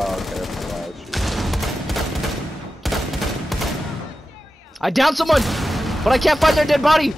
Oh, okay. That's why I. I downed someone, but I can't find their dead body.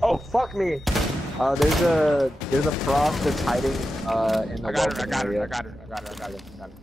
Oh, fuck me! Uh, there's a there's a frost that's hiding uh in the I got her, I welcome got her. I got her, I got her, I got her, I got her.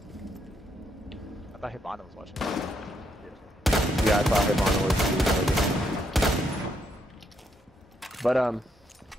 I thought Hibana was watching. Yeah, I thought Hibana was too. But um,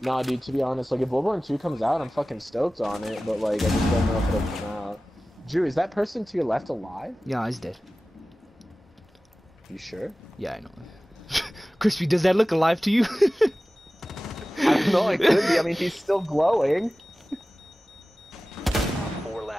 nah, dude. To be honest, like if Bloodborne 2 comes out, I'm fucking stoked on it. But like, I just don't know if it'll come out. Drew, is that person to your left alive? Yeah, he's dead. You sure? Yeah, I know. Crispy, does that look alive to you? I don't know. It could be. I mean, he's still glowing.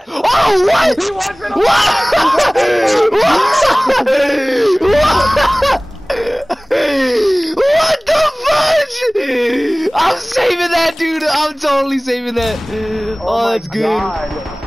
Oh, what? He wasn't what? what the fudge? I'm saving that, dude. I'm totally saving that. Oh, oh my that's good.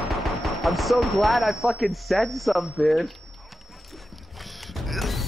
I'm so glad I fucking said something.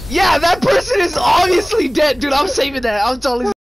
Yeah, that person is obviously dead, dude. I'm saving that. I'm totally.